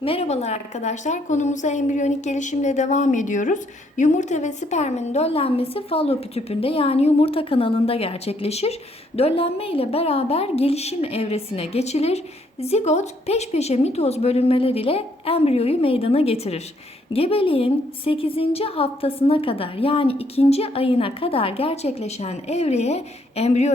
Merhabalar arkadaşlar. Konumuza embriyonik gelişimle devam ediyoruz. Yumurta ve spermin döllenmesi fallopi tüpünde yani yumurta kanalında gerçekleşir. Döllenme ile beraber gelişim evresine geçilir. Zigot peş peşe mitoz bölünmeler ile embriyoyu meydana getirir. Gebeliğin 8. haftasına kadar yani 2. ayına kadar gerçekleşen evreye embriyo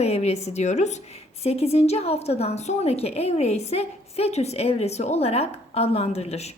evresi diyoruz. 8. haftadan sonraki evre ise fetüs evresi olarak adlandırılır.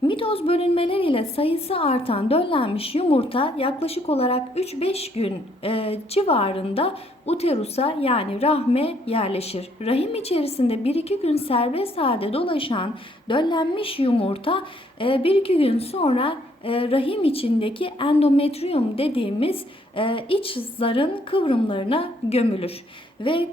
Mitoz bölünmeler ile sayısı artan döllenmiş yumurta yaklaşık olarak 3-5 gün e, civarında uterusa yani rahme yerleşir. Rahim içerisinde 1-2 gün serbest halde dolaşan döllenmiş yumurta e, 1-2 gün sonra rahim içindeki endometrium dediğimiz e, iç zarın kıvrımlarına gömülür. Ve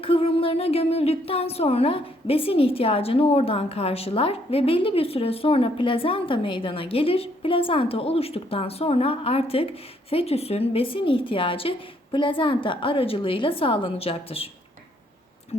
kıvrımlarına gömüldükten sonra besin ihtiyacını oradan karşılar ve belli bir süre sonra plazenta meydana gelir. Plazenta oluştuktan sonra artık fetüsün besin ihtiyacı plazenta aracılığıyla sağlanacaktır.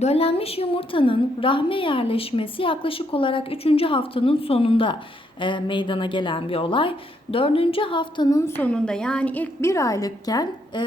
Döllenmiş yumurtanın rahme yerleşmesi yaklaşık olarak 3. haftanın sonunda e, meydana gelen bir olay. 4. haftanın sonunda yani ilk bir aylıkken e,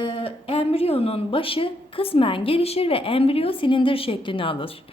embriyonun başı kısmen gelişir ve embriyo silindir şeklini alır.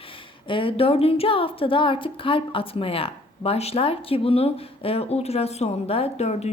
E, 4. haftada artık kalp atmaya başlar ki bunu e, ultrasonda 4.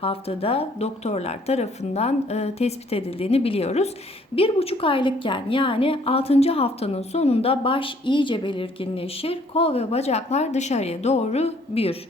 haftada doktorlar tarafından e, tespit edildiğini biliyoruz. Bir buçuk aylıkken yani 6. haftanın sonunda baş iyice belirginleşir. Kol ve bacaklar dışarıya doğru büyür.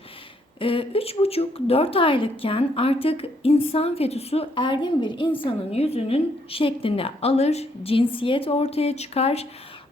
3,5-4 aylıkken artık insan fetüsü ergin bir insanın yüzünün şeklini alır, cinsiyet ortaya çıkar.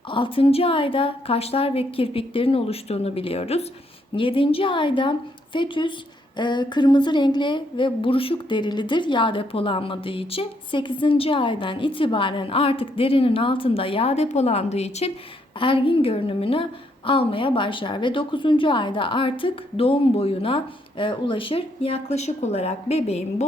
6. ayda kaşlar ve kirpiklerin oluştuğunu biliyoruz. 7. ayda fetüs e, kırmızı renkli ve buruşuk derilidir yağ depolanmadığı için. 8. aydan itibaren artık derinin altında yağ depolandığı için ergin görünümünü almaya başlar ve 9. ayda artık doğum boyuna e, ulaşır. Yaklaşık olarak bebeğin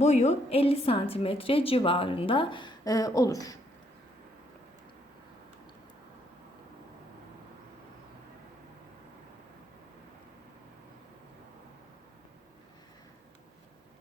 boyu 50 santimetre civarında e, olur.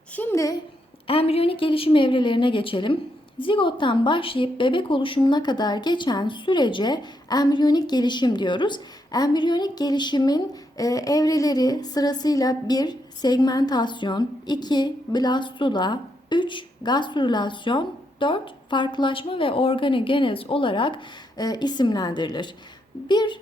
Şimdi embriyonik gelişim evrelerine geçelim. Zigottan başlayıp bebek oluşumuna kadar geçen sürece embriyonik gelişim diyoruz. Embriyonik gelişimin e, evreleri sırasıyla 1 segmentasyon, 2 blastula, 3 gastrülasyon, 4 farklılaşma ve organogenez olarak e, isimlendirilir. Bir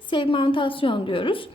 segmentasyon diyoruz.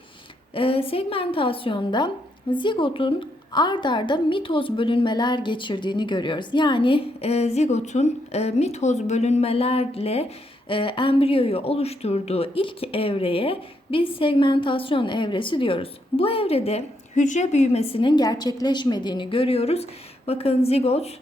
E, segmentasyonda zigotun ard arda mitoz bölünmeler geçirdiğini görüyoruz. Yani e, zigotun e, mitoz bölünmelerle e, embriyoyu oluşturduğu ilk evreye biz segmentasyon evresi diyoruz. Bu evrede hücre büyümesinin gerçekleşmediğini görüyoruz. Bakın zigot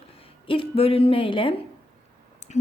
ilk bölünme ile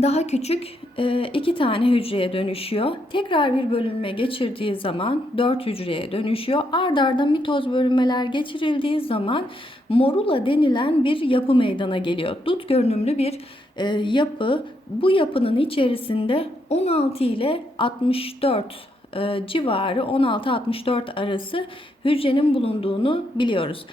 daha küçük e, iki tane hücreye dönüşüyor. Tekrar bir bölünme geçirdiği zaman dört hücreye dönüşüyor. Ard arda mitoz bölünmeler geçirildiği zaman morula denilen bir yapı meydana geliyor. Dut görünümlü bir e, yapı. Bu yapının içerisinde 16 ile 64 e, civarı 16-64 arası hücrenin bulunduğunu biliyoruz.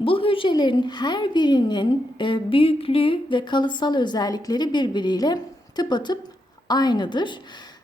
Bu hücrelerin her birinin büyüklüğü ve kalıtsal özellikleri birbiriyle tıpatıp aynıdır.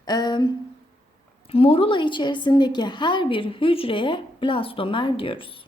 E, morula içerisindeki her bir hücreye blastomer diyoruz.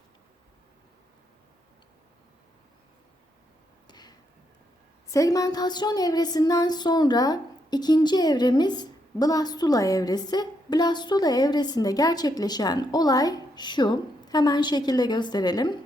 Segmentasyon evresinden sonra ikinci evremiz blastula evresi. Blastula evresinde gerçekleşen olay şu. Hemen şekilde gösterelim.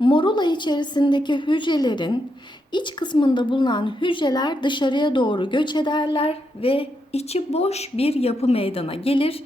Morula içerisindeki hücrelerin iç kısmında bulunan hücreler dışarıya doğru göç ederler ve içi boş bir yapı meydana gelir.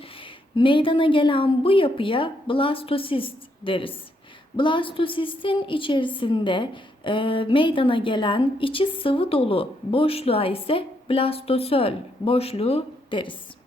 Meydana gelen bu yapıya blastosist deriz. Blastosistin içerisinde e, meydana gelen içi sıvı dolu boşluğa ise blastosöl boşluğu deriz.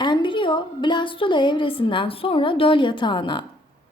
Embriyo blastula evresinden sonra döl yatağına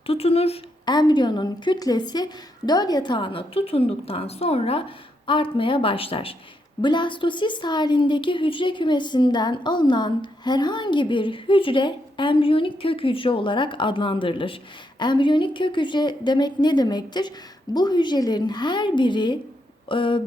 tutunur. Embriyonun kütlesi döl yatağına tutunduktan sonra artmaya başlar. Blastosist halindeki hücre kümesinden alınan herhangi bir hücre embriyonik kök hücre olarak adlandırılır. Embriyonik kök hücre demek ne demektir? Bu hücrelerin her biri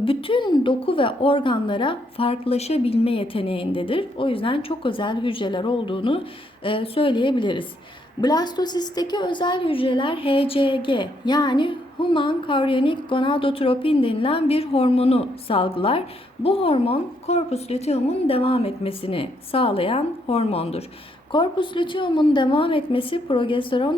bütün doku ve organlara farklılaşabilme yeteneğindedir. O yüzden çok özel hücreler olduğunu e, söyleyebiliriz. Blastosistteki özel hücreler HCG yani Human Chorionic Gonadotropin denilen bir hormonu salgılar. Bu hormon korpus luteum'un devam etmesini sağlayan hormondur. Korpus luteum'un devam etmesi progesteron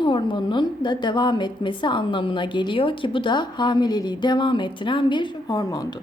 hormonunun da devam etmesi anlamına geliyor ki bu da hamileliği devam ettiren bir hormondu.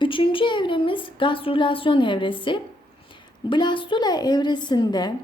Üçüncü evremiz gastrülasyon evresi. Blastula evresinde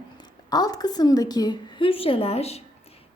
alt kısımdaki hücreler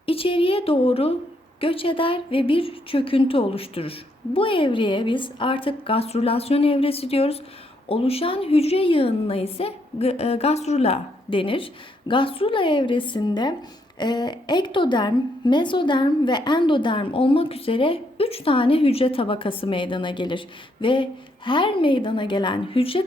içeriye doğru göç eder ve bir çöküntü oluşturur. Bu evreye biz artık gastrülasyon evresi diyoruz. Oluşan hücre yığınına ise e, gastrula denir. Gastrula evresinde e, ektoderm, mezoderm ve endoderm olmak üzere 3 tane hücre tabakası meydana gelir ve her meydana gelen hücre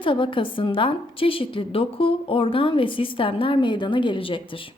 tabakasından çeşitli doku, organ ve sistemler meydana gelecektir.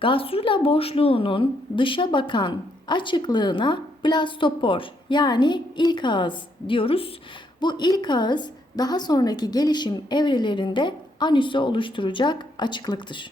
Gastrula boşluğunun dışa bakan açıklığına blastopor yani ilk ağız diyoruz. Bu ilk ağız daha sonraki gelişim evrelerinde anüsü oluşturacak açıklıktır.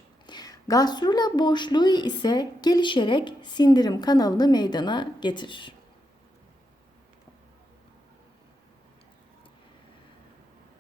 Gastrula boşluğu ise gelişerek sindirim kanalını meydana getirir.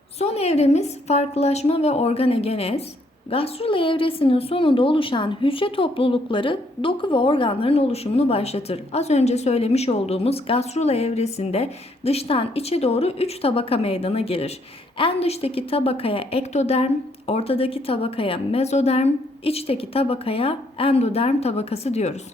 Son evremiz farklılaşma ve organogenez. Gastrula evresinin sonunda oluşan hücre toplulukları doku ve organların oluşumunu başlatır. Az önce söylemiş olduğumuz gastrula evresinde dıştan içe doğru 3 tabaka meydana gelir. En dıştaki tabakaya ektoderm, ortadaki tabakaya mezoderm, içteki tabakaya endoderm tabakası diyoruz.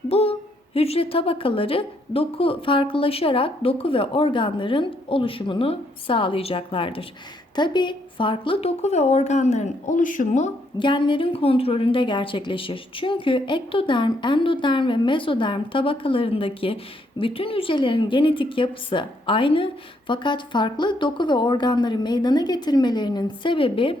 Bu hücre tabakaları doku farklılaşarak doku ve organların oluşumunu sağlayacaklardır. Tabi farklı doku ve organların oluşumu genlerin kontrolünde gerçekleşir. Çünkü ektoderm, endoderm ve mezoderm tabakalarındaki bütün hücrelerin genetik yapısı aynı fakat farklı doku ve organları meydana getirmelerinin sebebi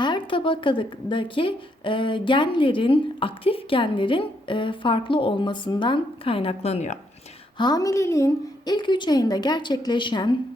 her tabakadaki e, genlerin, aktif genlerin e, farklı olmasından kaynaklanıyor. Hamileliğin ilk 3 ayında gerçekleşen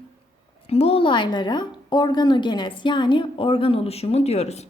bu olaylara organogenez yani organ oluşumu diyoruz.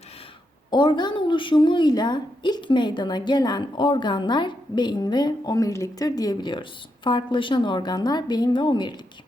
Organ oluşumuyla ilk meydana gelen organlar beyin ve omuriliktir diyebiliyoruz. Farklılaşan organlar beyin ve omurilik.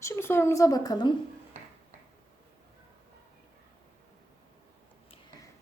Şimdi sorumuza bakalım.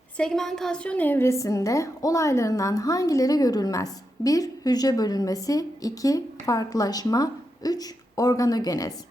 Segmentasyon evresinde olaylarından hangileri görülmez? 1. Hücre bölünmesi 2. Farklılaşma 3. Organogenez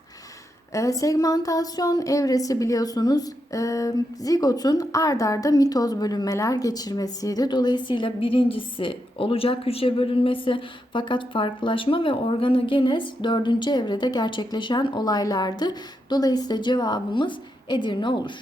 e, segmentasyon evresi biliyorsunuz e, zigotun ard arda mitoz bölünmeler geçirmesiydi. Dolayısıyla birincisi olacak hücre bölünmesi fakat farklılaşma ve organogenez dördüncü evrede gerçekleşen olaylardı. Dolayısıyla cevabımız Edirne olur.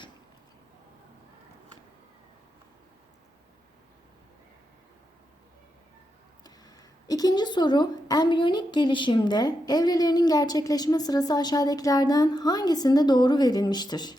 İkinci soru, embriyonik gelişimde evrelerinin gerçekleşme sırası aşağıdakilerden hangisinde doğru verilmiştir?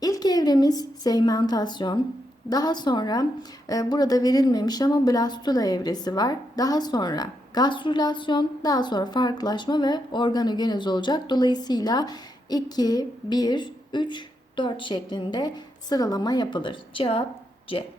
İlk evremiz segmentasyon, daha sonra e, burada verilmemiş ama blastula evresi var. Daha sonra gastrülasyon, daha sonra farklılaşma ve organogenez olacak. Dolayısıyla 2, 1, 3, 4 şeklinde sıralama yapılır. Cevap C.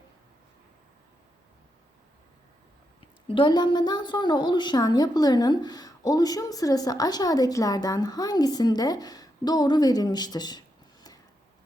Döllenmeden sonra oluşan yapılarının oluşum sırası aşağıdakilerden hangisinde doğru verilmiştir?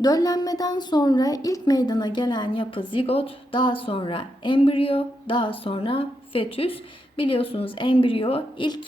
Döllenmeden sonra ilk meydana gelen yapı zigot, daha sonra embriyo, daha sonra fetüs. Biliyorsunuz embriyo ilk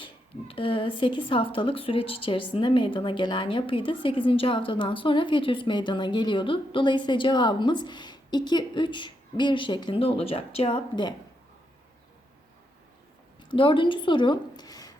8 e, haftalık süreç içerisinde meydana gelen yapıydı. 8. haftadan sonra fetüs meydana geliyordu. Dolayısıyla cevabımız 2, 3, 1 şeklinde olacak. Cevap D. Dördüncü soru.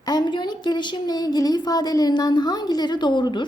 Embriyonik gelişimle ilgili ifadelerinden hangileri doğrudur?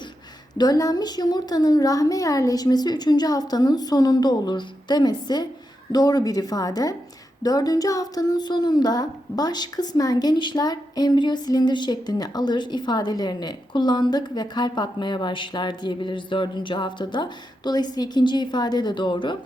Döllenmiş yumurtanın rahme yerleşmesi 3. haftanın sonunda olur demesi doğru bir ifade. Dördüncü haftanın sonunda baş kısmen genişler, embriyo silindir şeklini alır ifadelerini kullandık ve kalp atmaya başlar diyebiliriz dördüncü haftada. Dolayısıyla ikinci ifade de doğru.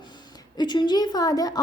Üçüncü ifade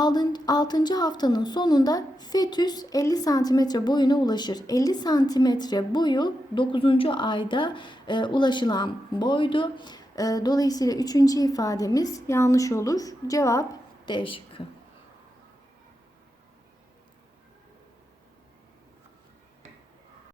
6. haftanın sonunda fetüs 50 santimetre boyuna ulaşır. 50 santimetre boyu 9. ayda e, ulaşılan boydu. E, dolayısıyla üçüncü ifademiz yanlış olur. Cevap D şıkkı.